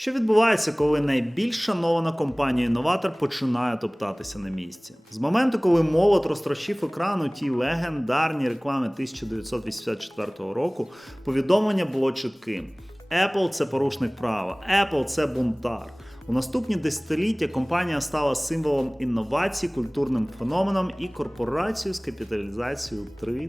Що відбувається, коли найбільш шанована компанія-інноватор починає топтатися на місці? З моменту, коли молот розтрощив екран у тій легендарній рекламі 1984 року, повідомлення було чітким: Apple це порушник права, Apple це бунтар. У наступні десятиліття компанія стала символом інновацій, культурним феноменом і корпорацією з капіталізацією 3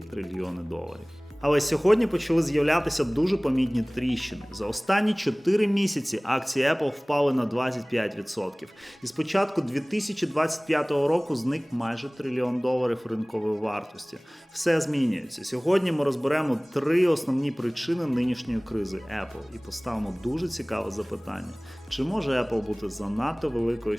трильйони доларів. Але сьогодні почали з'являтися дуже помітні тріщини. За останні 4 місяці акції Apple впали на 25%. І з початку 2025 року зник майже трильйон доларів ринкової вартості. Все змінюється. Сьогодні ми розберемо три основні причини нинішньої кризи Apple і поставимо дуже цікаве запитання: чи може Apple бути занадто великою,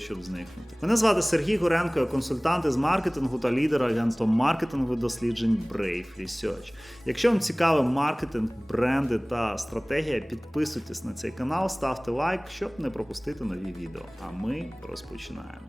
щоб зникнути? Мене звати Сергій Горенко, я консультант із маркетингу та лідер агентства маркетингу досліджень Brave Research. Якщо вам цікавий маркетинг, бренди та стратегія, підписуйтесь на цей канал, ставте лайк, щоб не пропустити нові відео. А ми розпочинаємо.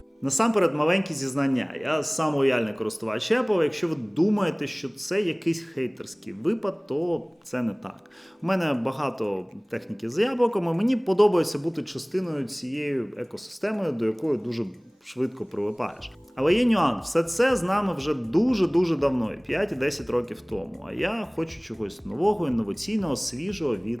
Насамперед, маленькі зізнання. Я сам лояльний користувач Apple. Якщо ви думаєте, що це якийсь хейтерський випад, то це не так. У мене багато техніки з яблуками. Мені подобається бути частиною цієї екосистеми, до якої дуже швидко прилипаєш. Але є нюанс, все це з нами вже дуже-дуже давно, 5 і 10 років тому. А я хочу чогось нового, інноваційного, свіжого від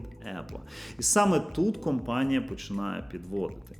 Apple. І саме тут компанія починає підводити.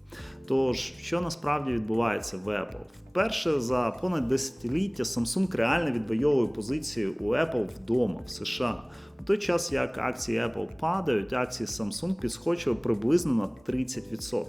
Тож, що насправді відбувається в Apple? Вперше за понад десятиліття Samsung реально відвоює позицію у Apple вдома в США. У той час, як акції Apple падають, акції Samsung підскочили приблизно на 30%.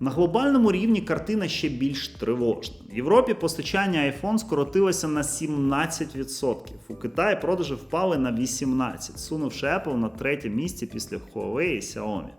На глобальному рівні картина ще більш тривожна. В Європі постачання iPhone скоротилося на 17%. У Китаї продажі впали на 18%, сунувши Apple на третє місце після Huawei і Xiaomi,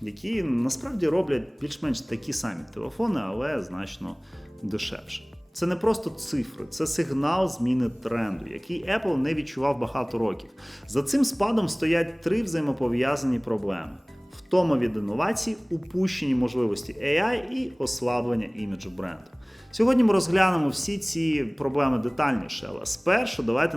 які насправді роблять більш-менш такі самі телефони, але значно дешевше. Це не просто цифри, це сигнал зміни тренду, який Apple не відчував багато років. За цим спадом стоять три взаємопов'язані проблеми втома від інновацій, упущені можливості AI і ослаблення іміджу бренду. Сьогодні ми розглянемо всі ці проблеми детальніше, але спершу давайте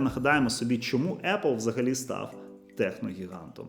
нагадаємо собі, чому Apple взагалі став техногігантом.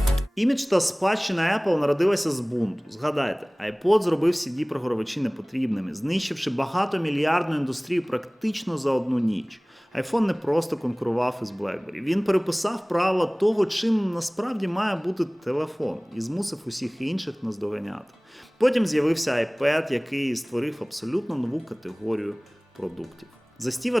Імідж та спадщина Apple народилася з бунту. Згадайте, iPod зробив cd програвачі непотрібними, знищивши багатомільярдну індустрію практично за одну ніч. iPhone не просто конкурував із BlackBerry. Він переписав правила того, чим насправді має бути телефон, і змусив усіх інших наздоганяти. Потім з'явився iPad, який створив абсолютно нову категорію продуктів. За Стіва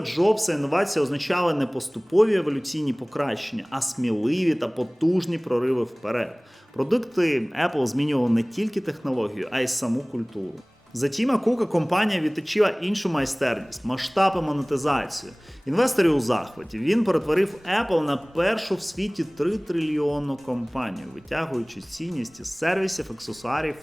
Джобса інновація означала не поступові еволюційні покращення, а сміливі та потужні прориви вперед. Продукти Apple змінювали не тільки технологію, а й саму культуру. За Тіма Кука компанія відточила іншу майстерність, масштаб і монетизацію. Інвесторів у захваті. Він перетворив Apple на першу в світі 3 трильйонну компанію, витягуючи цінність із сервісів, аксесуарів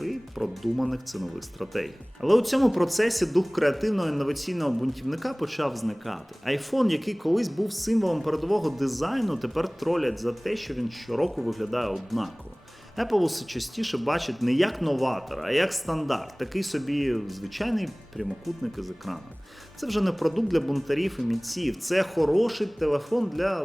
і продуманих цінових стратегій. Але у цьому процесі дух креативного інноваційного бунтівника почав зникати. iPhone, який колись був символом передового дизайну, тепер тролять за те, що він щороку виглядає однаково. Apple усе частіше бачить не як новатор, а як стандарт, такий собі звичайний прямокутник із екраном. Це вже не продукт для бунтарів і мітців, це хороший телефон для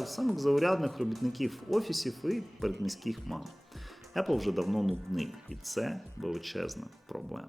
самих заурядних робітників офісів і передміських мам. Apple вже давно нудний, і це величезна проблема.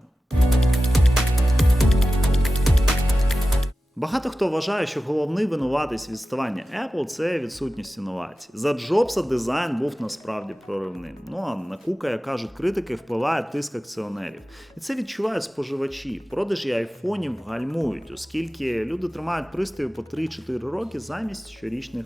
Багато хто вважає, що головний винуватець відставання Apple це відсутність інновацій. За Джобса дизайн був насправді проривним. Ну а на Кука, як кажуть критики, впливає тиск акціонерів. І це відчувають споживачі. Продажі айфонів гальмують, оскільки люди тримають пристрої по 3-4 роки замість щорічних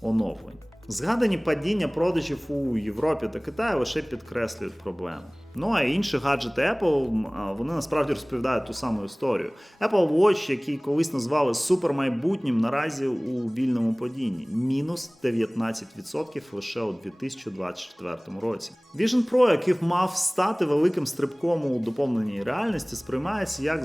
оновлень. Згадані падіння продажів у Європі та Китаї лише підкреслюють проблему. Ну а інші гаджети Apple вони насправді розповідають ту саму історію. Apple Watch, який колись назвали супермайбутнім, наразі у вільному падінні мінус 19% лише у 2024 році. Vision Pro, який мав стати великим стрибком у доповненій реальності, сприймається як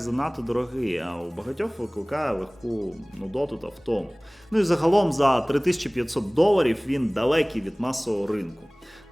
занадто дорогий, а у багатьох викликає легку нудоту та втому. Ну і загалом за 3500 доларів він далекий від масового ринку.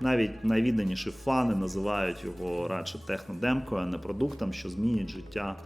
Навіть найвідданіші фани називають його радше технодемкою, а не продуктом, що змінить життя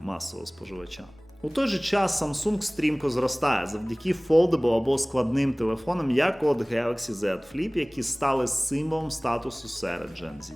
масового споживача. У той же час Samsung стрімко зростає завдяки foldable або складним телефонам, як от Galaxy Z Flip, які стали символом статусу серед Gen Z.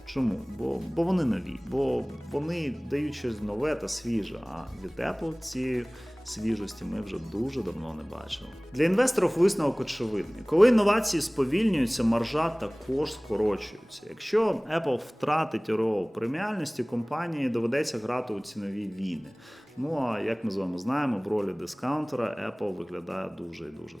Чому? Бо, бо вони нові, бо вони дають щось нове та свіже. А від Apple ці свіжості ми вже дуже давно не бачили. Для інвесторів висновок очевидний. Коли інновації сповільнюються, маржа також скорочується. Якщо Apple втратить рол преміальності, компанії доведеться грати у цінові війни. Ну а як ми з вами знаємо, в ролі дискаунтера Apple виглядає дуже і дуже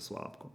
слабко.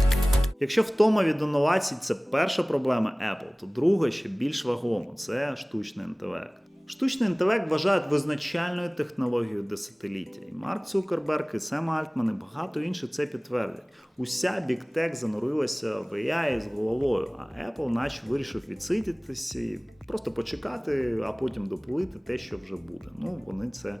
Якщо втома від інновацій це перша проблема Apple, то друга ще більш вагома це штучний інтелект. Штучний інтелект вважають визначальною технологією десятиліття. І Марк Цукерберг, і Сем Альтман, і багато інших це підтвердять. Уся біктек занурилася в AI з головою, а Apple наче вирішив відсидітися і просто почекати, а потім доплити те, що вже буде. Ну, вони це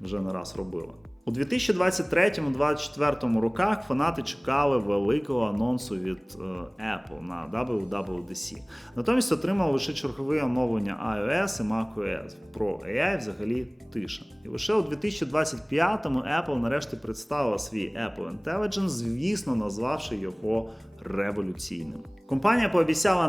вже не раз робили. У 2023-2024 роках фанати чекали великого анонсу від е, Apple на WWDC. Натомість отримали лише чергове оновлення iOS і macOS. Про AI взагалі тиша. І лише у 2025-му Apple нарешті представила свій Apple Intelligence, звісно, назвавши його революційним. Компанія пообіцяла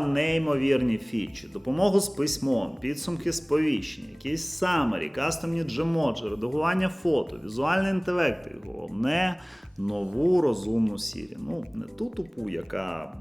неймовірні фічі, допомогу з письмом, підсумки сповіщення, якісь самері, кастомні джемоджі, редагування фото, візуальний інтелект і головне нову розумну сірі. Ну, не ту тупу, яка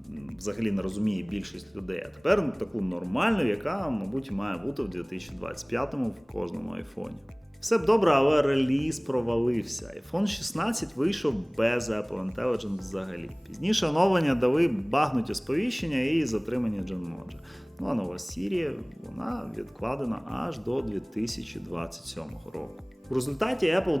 взагалі не розуміє більшість людей, а тепер таку нормальну, яка, мабуть, має бути в 2025-му в кожному айфоні. Все б добре, але реліз провалився. iPhone 16 вийшов без Apple Intelligence взагалі. Пізніше оновлення дали багнуті сповіщення і затримання дженмоджа. Ну а нова Siri, вона відкладена аж до 2027 року. У результаті Apple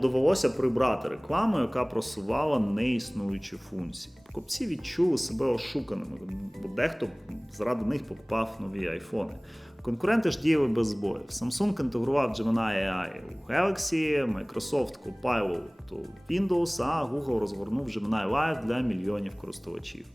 довелося прибрати рекламу, яка просувала неіснуючі функції. Покупці відчули себе ошуканими, бо дехто заради них покупав нові айфони. Конкуренти ж діяли без збоїв. Samsung інтегрував Gemini AI у Galaxy, Microsoft Copilot у Windows, а Google розгорнув Gemini Live для мільйонів користувачів.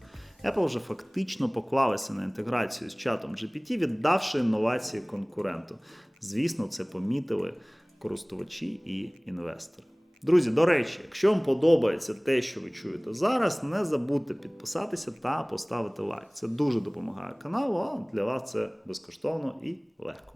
Apple вже фактично поклалася на інтеграцію з чатом GPT, віддавши інновації конкуренту. Звісно, це помітили користувачі і інвестори. Друзі, до речі, якщо вам подобається те, що ви чуєте зараз, не забудьте підписатися та поставити лайк. Це дуже допомагає каналу, а для вас це безкоштовно і легко.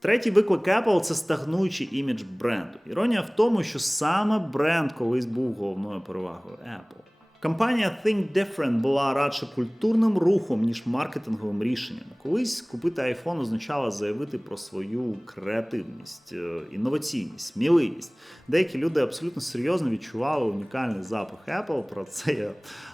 Третій виклик Apple це стагнуючий імідж бренду. Іронія в тому, що саме бренд колись був головною перевагою Apple. Компанія Think Different була радше культурним рухом, ніж маркетинговим рішенням. Колись купити iPhone означало заявити про свою креативність, е, інноваційність, сміливість. Деякі люди абсолютно серйозно відчували унікальний запах Apple. Про це я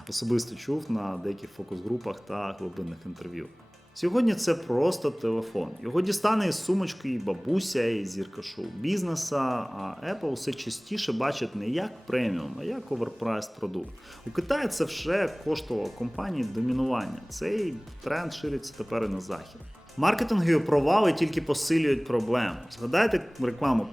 особисто чув на деяких фокус-групах та глибинних інтерв'ю. Сьогодні це просто телефон. Його дістане із сумочки і бабуся, і зірка шоу-бізнеса, а Apple все частіше бачить не як преміум, а як оверпрайс продукт. У Китаї це вже коштувало компанії домінування. Цей тренд шириться тепер і на захід. Маркетингові провали тільки посилюють проблему. Згадайте рекламу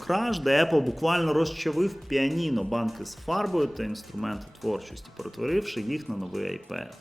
Crash, де Apple буквально розчавив піаніно банки з фарбою та інструменти творчості, перетворивши їх на новий iPad.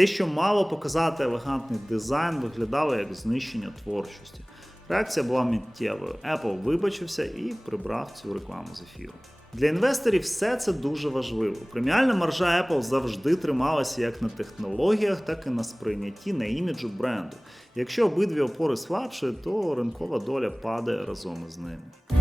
Те, що мало показати елегантний дизайн, виглядало як знищення творчості. Реакція була миттєвою. Apple вибачився і прибрав цю рекламу з ефіру. Для інвесторів все це дуже важливо. Преміальна маржа Apple завжди трималася як на технологіях, так і на сприйнятті на іміджу бренду. Якщо обидві опори слабші, то ринкова доля падає разом із ними.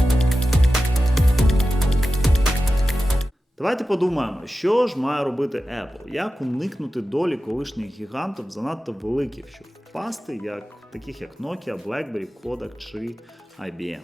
Давайте подумаємо, що ж має робити Apple, як уникнути долі колишніх гігантів занадто великих, щоб впасти, як таких як Nokia, BlackBerry, Kodak чи IBM.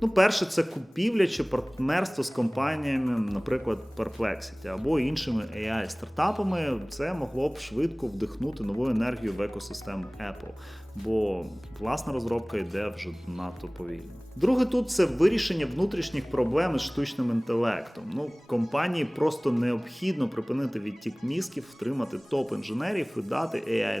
Ну, перше, це купівля чи партнерство з компаніями, наприклад, Perplexity або іншими AI-стартапами. Це могло б швидко вдихнути нову енергію в екосистему Apple, бо власна розробка йде вже надто повільно. Друге, тут це вирішення внутрішніх проблем з штучним інтелектом. Ну, компанії просто необхідно припинити відтік мізків, втримати топ-інженерів і дати AI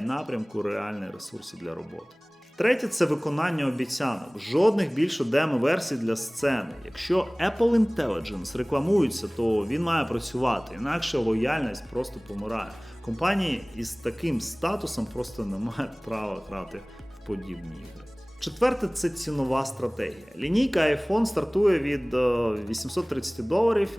напрямку реальні ресурси для роботи. Третє це виконання обіцянок. Жодних більше демо-версій для сцени. Якщо Apple Intelligence рекламується, то він має працювати, інакше лояльність просто помирає. Компанії із таким статусом просто не мають права грати в подібні ігри. Четверте це цінова стратегія. Лінійка iPhone стартує від е, 830 доларів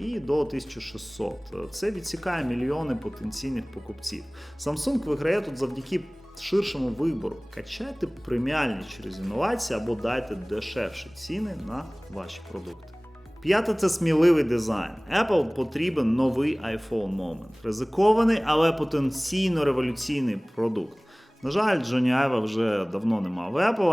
і до 1600. Це відсікає мільйони потенційних покупців. Samsung виграє тут завдяки ширшому вибору. Качайте преміальні через інновації або дайте дешевші ціни на ваші продукти. П'яте це сміливий дизайн. Apple потрібен новий iPhone Moment. Ризикований, але потенційно революційний продукт. На жаль, Джоні Айва вже давно нема в Apple,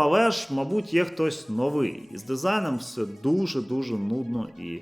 але ж, мабуть, є хтось новий. І з дизайном все дуже-дуже нудно і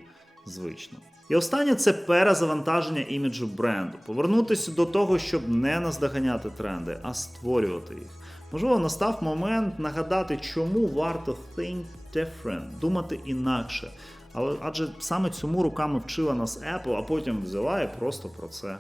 звично. І останнє це перезавантаження іміджу бренду. Повернутися до того, щоб не наздоганяти тренди, а створювати їх. Можливо, настав момент нагадати, чому варто think different, думати інакше. Але адже саме цьому руками вчила нас Apple, а потім взяла і просто про це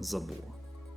забула.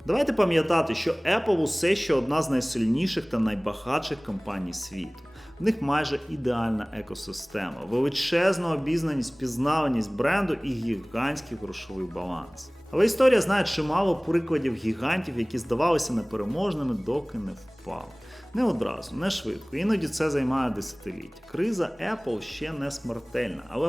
Давайте пам'ятати, що Apple усе ще одна з найсильніших та найбагатших компаній світу. В них майже ідеальна екосистема, величезна обізнаність, пізнаваність бренду і гігантський грошовий баланс. Але історія знає чимало прикладів гігантів, які здавалися непереможними, доки не впали. Не одразу, не швидко, іноді це займає десятиліття. Криза Apple ще не смертельна, але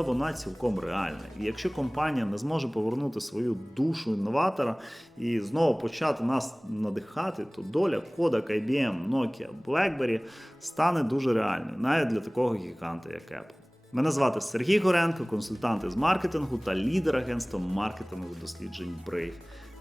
вона цілком реальна. І якщо компанія не зможе повернути свою душу інноватора і знову почати нас надихати, то доля Kodak, IBM, Nokia, BlackBerry стане дуже реальною, навіть для такого гіганта, як Apple. Мене звати Сергій Горенко, консультант із маркетингу та лідер агентства маркетингових досліджень Brave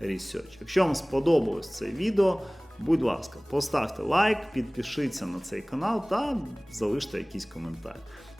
Research. Якщо вам сподобалось це відео, будь ласка, поставте лайк, підпишіться на цей канал та залиште якийсь коментар.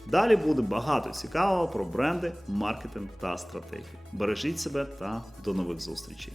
Далі буде багато цікавого про бренди, маркетинг та стратегію. Бережіть себе та до нових зустрічей!